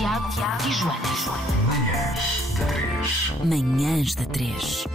Tiago, Tiago e Joana. Manhãs da 3. Manhãs da 3.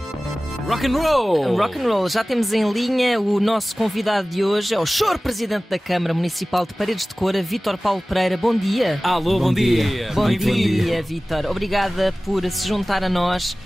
Rock and roll! Rock and roll, já temos em linha o nosso convidado de hoje, é o Chor Presidente da Câmara Municipal de Paredes de Cora, Vítor Paulo Pereira. Bom dia. Alô, bom, dia. Bom Bem-vindo. dia, Vítor. Obrigada por se juntar a nós.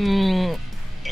Hum,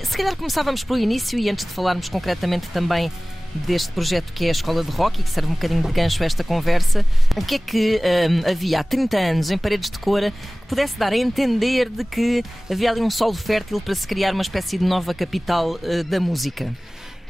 se calhar começávamos pelo início e antes de falarmos concretamente também deste projeto que é a Escola de Rock e que serve um bocadinho de gancho a esta conversa, o que é que hum, havia há 30 anos em Paredes de Cora que pudesse dar a entender de que havia ali um solo fértil para se criar uma espécie de nova capital eh, da música?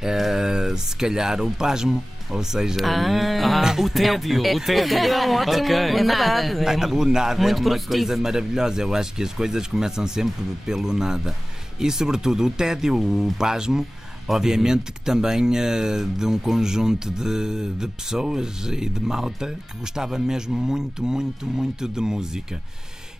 Eh, se calhar o pasmo, ou seja, Ah, o tédio, É, o tédio. é um ótimo. Ok. É verdade. É Ah, o nada é muito uma produtivo. coisa maravilhosa. Eu acho que as coisas começam sempre pelo nada. E, sobretudo, o tédio, o pasmo, obviamente que também eh, de um conjunto de, de pessoas e de malta que gostava mesmo muito, muito, muito de música.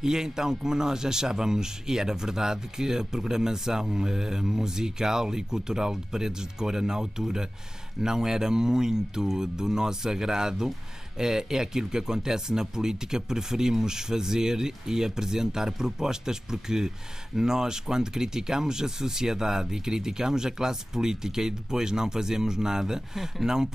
E então, como nós achávamos, e era verdade, que a programação eh, musical e cultural de Paredes de Cora na altura não era muito do nosso agrado, é, é aquilo que acontece na política, preferimos fazer e apresentar propostas, porque nós, quando criticamos a sociedade e criticamos a classe política e depois não fazemos nada, não,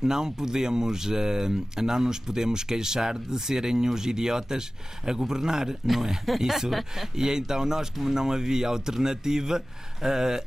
não podemos, eh, não nos podemos queixar de serem os idiotas a governar, não é? Isso. E então nós, como não havia alternativa, eh,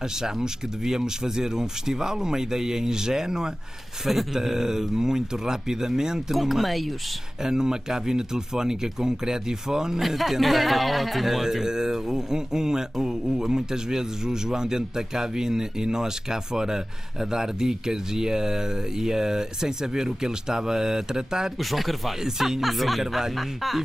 achamos que devíamos fazer um festival, uma ideia ingênua, feita muito rapidamente, Com que numa, meios? eh, numa cabine telefónica com um credifone, tentar, Ah, ótimo, eh, ótimo. eh, um- um- muitas vezes o João dentro da cabine e nós cá fora a dar dicas e, a- e a- sem saber o que ele estava a tratar. O João Carvalho. Sim, o João Sim. Carvalho. E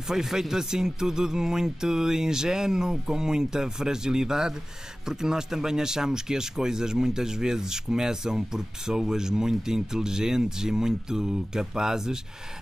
foi feito assim tudo de muito ingênuo, com muita fragilidade, porque nós também achamos que as coisas muitas vezes começam por pessoas muito inteligentes e muito capazes,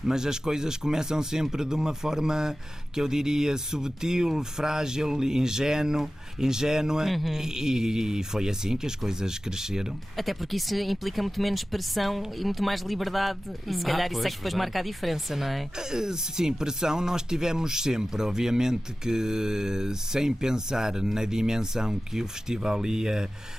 mas as coisas começam sempre de uma forma que eu diria subtil, frágil, ingênuo, ingênua, e, e foi assim que as coisas cresceram. Até porque isso implica muito menos pressão e muito mais liberdade, e se calhar isso é pois, que depois verdade. marca a diferença, não é? Eh, Sim, pressão nós tivemos sempre. Obviamente que sem pensar na dimensão que o festival ia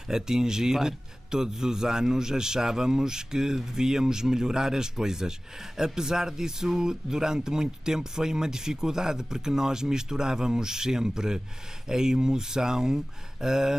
atingir, Claro. Todos os anos achávamos que devíamos melhorar as coisas. Apesar disso, durante muito tempo foi uma dificuldade, porque nós misturávamos sempre a emoção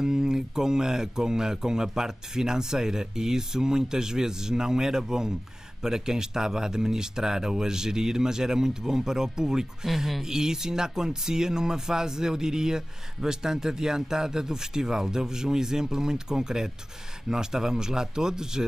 hum, com, a, com, a, com a parte financeira e isso muitas vezes não era bom para quem estava a administrar ou a gerir, mas era muito bom para o público. E isso ainda acontecia numa fase, eu diria, bastante adiantada do festival. Dou-vos um exemplo muito concreto. Nós estávamos lá todos eh,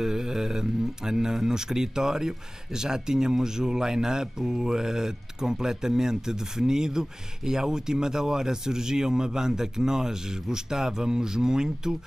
eh, no, no escritório, já tínhamos o line-up eh, completamente definido e à última da hora surgia uma banda que nós gostávamos muito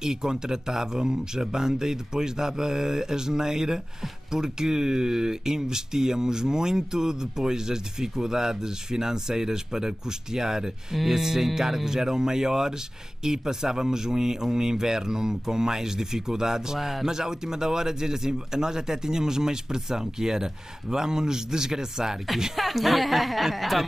e contratávamos a banda e depois dava a geneira porque investíamos muito, depois as dificuldades financeiras para custear esses encargos eram maiores e passávamos um, um inverno com mais dificuldades. Claro. Mas à última da hora dizer assim, nós até tínhamos uma expressão que era vamos nos desgraçar. Que Está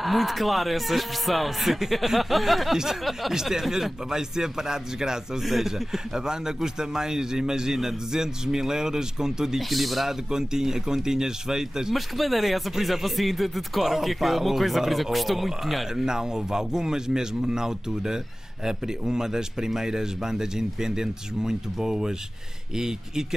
muito clara essa expressão, sim. isto, isto é mesmo, vai ser para a desgraça. Ou seja, a banda custa mais, imagina, 200 mil euros com tudo equilibrado, continha, continhas feitas. Mas que maneira é essa, por exemplo, assim, de, de que é que Opa, uma coisa, por exemplo, custou muito dinheiro? Não, houve algumas mesmo na altura. A Uma das primeiras bandas independentes muito boas e, e que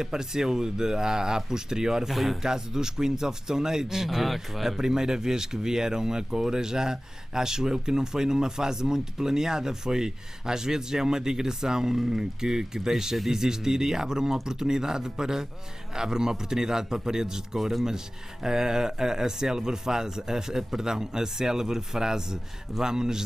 apareceu de, à, à posterior foi o caso dos Queens of Stone Age. que Ah, claro. A primeira vez que vieram a Coura já acho eu que não foi numa fase muito planeada. Foi às vezes é uma digressão que, que deixa de existir e abre uma oportunidade para abre uma oportunidade para paredes de coura, mas ah, a, a célebre frase, a, a- perdão, a célebre frase vamos-nos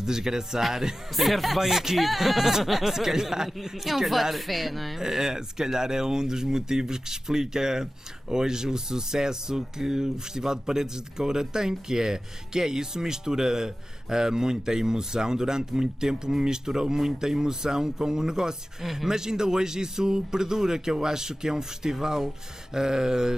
desgraçar. Serve bem aqui. se calhar, se É um voto calhar- de fé, não é? é, se calhar é um dos motivos que explica hoje o sucesso que o Festival de Paredes de Coura tem, que é, que é isso, mistura ah, muita emoção. Durante muito tempo misturou muita emoção com o negócio. Uhum. Mas ainda hoje isso perdura, que eu acho que é um festival ah,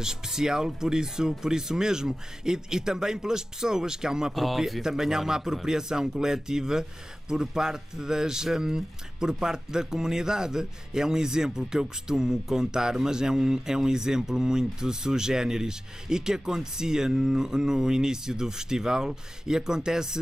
especial por isso, por isso mesmo. E, e também pelas pessoas, que há uma apropria- Óbvio, também há claro, uma claro. apropriação coletiva por parte das hum, por parte da comunidade. É um exemplo que eu costumo contar, mas é um, é um exemplo muito sui generis e que acontecia no, no início do festival e acontece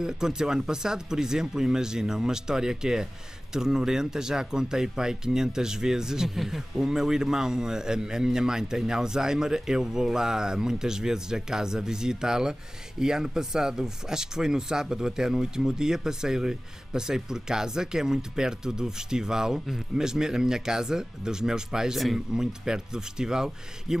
aconteceu ano passado, por exemplo, imagina, uma história que é ternurenta, já contei pai 500 vezes. O meu irmão, a, a minha mãe tem Alzheimer, eu vou lá muitas vezes a casa visitá-la. E ano passado, acho que foi no sábado até no último dia, passei, passei por casa, que é muito perto do festival, mas me- a minha casa, dos meus pais, é Sim. muito perto do festival, e o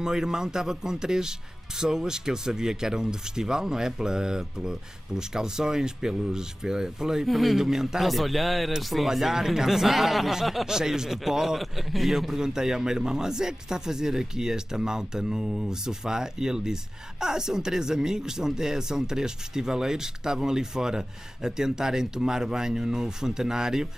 meu irmão estava com três pessoas que eu sabia que eram do festival, não é? Pela, pelo- pelos calções, pelos, pela, pela, pela indumentária As olheiras, pelo sim, olhar, sim. cansados, cheios de pó. E eu perguntei ao meu irmão: Mas é que está a fazer aqui esta malta no sofá? E ele disse: Ah, são três amigos, são, são três festivaleiros que estavam ali fora a tentarem tomar banho no fontanário.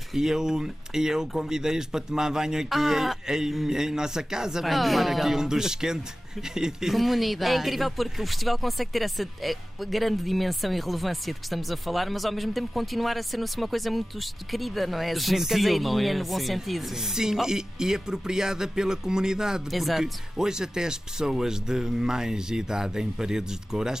E eu, e eu convidei-os para tomar banho aqui Ah. em, em- em nossa casa. Vem Ah. tomar aqui um dos quentes. Comunidade. É incrível porque o festival consegue ter essa eh, grande dimensão e relevância de que estamos a falar, mas ao mesmo tempo continuar a ser uma coisa muito querida, não é? Assim, Gentil, caseirinha, não é? no bom Sim, sentido. sim. Sim, Oh. e, e apropriada pela comunidade. Porque Exato. hoje até as pessoas de mais idade em paredes de cor, as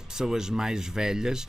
pessoas mais velhas,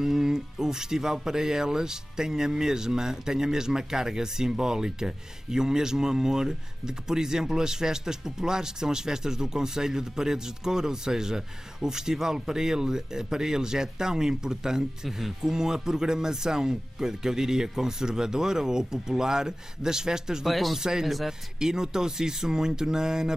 hum, o festival para elas tem a, mesma, tem a mesma carga simbólica e o mesmo amor de que, por exemplo, as festas populares, que são as festas do Conselho de Paredes de Cor, ou seja, o festival para, ele, para eles é tão importante como a programação, que eu diria conservadora ou popular, das festas do Pois, Conselho. exato. E notou-se isso muito na, na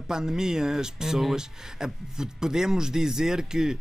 pandemia. As pessoas. ah, p- Podemos dizer que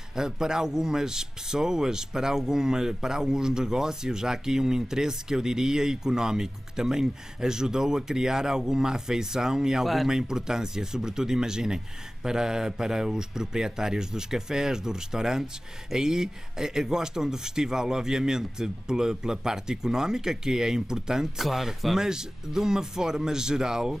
para algumas pessoas, para, alguma, para alguns negócios, há aqui um interesse que eu diria económico, que também ajudou a criar alguma afeição e Claro. alguma importância. Sobretudo, imaginem, para, para os proprietários dos cafés, dos restaurantes, aí eh, eh, gostam do festival, obviamente, pela, pela parte económica, que é importante, Claro, claro. mas de uma forma geral,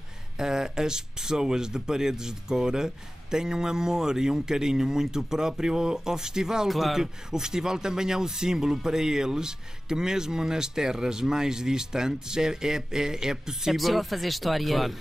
as pessoas de paredes de coura têm um amor e um carinho muito próprio ao, ao festival, Claro. porque o festival também é o símbolo para eles que mesmo nas terras mais distantes é, é, é, é É possível possível fazer história. Claro.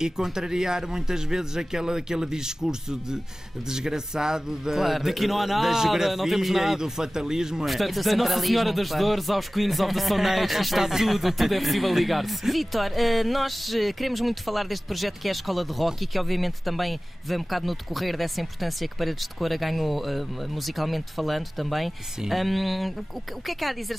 E, e contrariar muitas vezes aquele, aquele discurso de, desgraçado da, Claro. da, Daqui não há da nada, geografia não temos nada. e do fatalismo. é. Portanto, do da Nossa Senhora das claro. Dores aos Queens of the Stone Age, está tudo, tudo é possível ligar-se. Vitor, eh, nós eh, queremos muito falar deste projeto que é a Escola de Rock e que obviamente também vem um bocado no decorrer dessa importância que Paredes de Cora ganhou eh, musicalmente falando também. Sim. Hum, o, que- o que é que há a dizer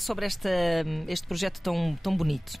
sobre esta, este projeto tão, tão bonito?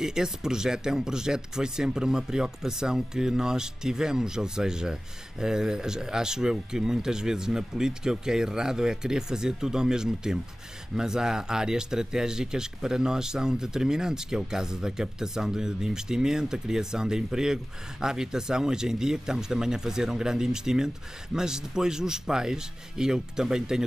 E- Esse projeto é um projeto que foi sempre uma preocupação que nós tivemos, ou seja, eh, acho eu que muitas vezes na política o que é errado é querer fazer tudo ao mesmo tempo. Mas há áreas estratégicas que para nós são determinantes, que é o caso da captação de, investimento, a criação de emprego, a habitação hoje em dia, que estamos também a fazer um grande investimento, mas depois os pais, e eu que também tenho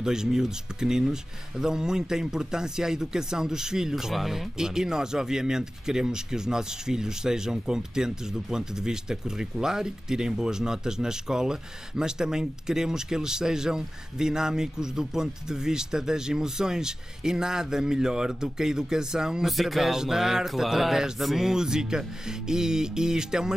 dois miúdos pequeninos, dão muita importância à educação dos filhos. Claro, E- claro. e nós, obviamente, que queremos que os nossos filhos sejam competentes do ponto de vista curricular e que tirem boas notas na escola, mas também queremos que eles sejam dinâmicos do ponto de vista das emoções. E nada melhor do que a educação Musical, através da é? arte, Claro, através da sim. música. E, e isto é uma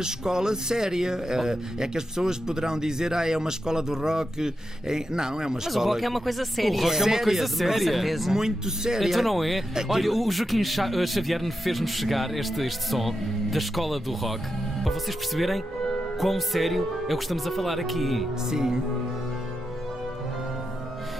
escola séria. Eh, É que as pessoas poderão dizer, ah, é uma escola do rock. Eh, Não, é uma Mas o escola. rock é uma coisa séria. rock é uma coisa séria. Com certeza. Muito séria. Então não é? Aquilo- Olha, o Joaquim eh, Xavier fez-nos chegar este, este som da escola do rock para vocês perceberem quão sério é o que estamos a falar aqui. Sim.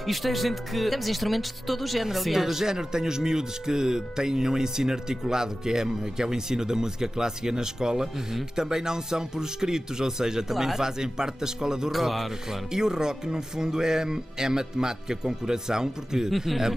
Isto é gente que. Temos instrumentos de todo o género, Sim. aliás. Todo o género. Tem os miúdos que têm um ensino articulado, que é, que é o ensino da música clássica na escola, que também não são por escritos, ou seja, também Claro. fazem parte da escola do rock. Claro, claro. E o rock, no fundo, é, é matemática com coração, porque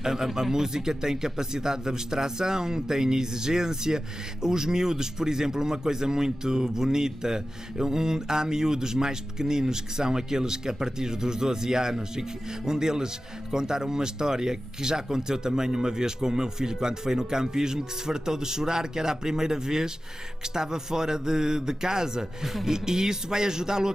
a, a- a música tem capacidade de abstração, tem exigência. Os miúdos, por exemplo, uma coisa muito bonita, um- há miúdos mais pequeninos que são aqueles que a partir dos 12 anos, e que um deles vezes contaram uma história que já aconteceu também uma vez com o meu filho quando foi no campismo, que se fartou de chorar, que era a primeira vez que estava fora de, de casa. E, e isso vai ajudá-lo a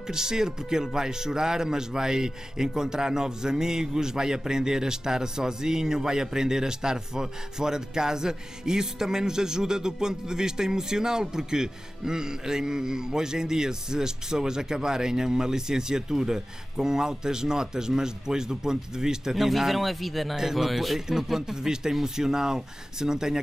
crescer, porque ele vai chorar, mas vai encontrar novos amigos, vai aprender a estar sozinho, vai aprender a estar fo- fora de casa. E isso também nos ajuda do ponto de vista emocional, porque hum, hoje em dia, se as pessoas acabarem uma licenciatura com altas notas, mas depois do ponto de vista Não dinâmico- viveram a vida, não é? no, no ponto de vista emocional, se não têm a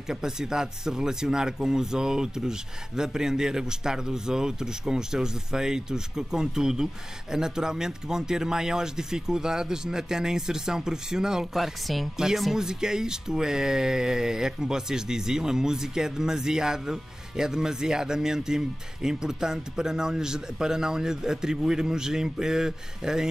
capacidade de se relacionar com os outros, de aprender a gostar dos outros, com os seus defeitos, co- com, tudo, eh, naturalmente que vão ter maiores dificuldades até na inserção profissional. Claro que sim. Claro e que a sim. música é isto, é, é como vocês diziam, a música é demasiado é demasiadamente im- importante para não, lhes, para não lhe atribuirmos eh, eh,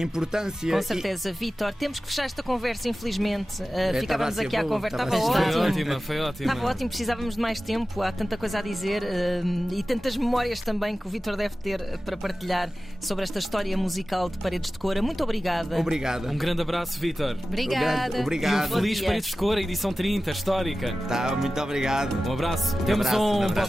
importância. Com E- certeza, Vítor. Temos que fechar esta conversa, infelizmente. Uh, ficávamos aqui à conversa. estava Foi ótimo. ótima, foi ótima. Estava ótimo, precisávamos de mais tempo, há tanta coisa a dizer uh, e tantas memórias também que o Vítor deve ter para partilhar sobre esta história musical de Paredes de Cora. Muito obrigada. Obrigado. Um grande abraço, Vitor. Obrigada. E um Obrigado. feliz. Paredes de Cor, edição 30, histórica. Tá, muito obrado. Um abraço. Temos abraço, um um abraço.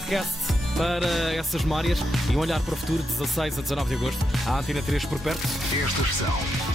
podcast para essas memórias e um olhar para o futuro, 16 a 19 de agosto. A Antena 3 por perto. Estas são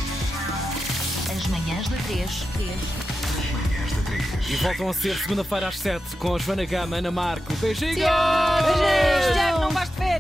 As manhãs da 3. as manhãs da 3. E voltam a ser segunda-feira às 7 com a Joana Gama, Ana Marco. Beijinhos! Beijinhos, Tiago, não vais de férias.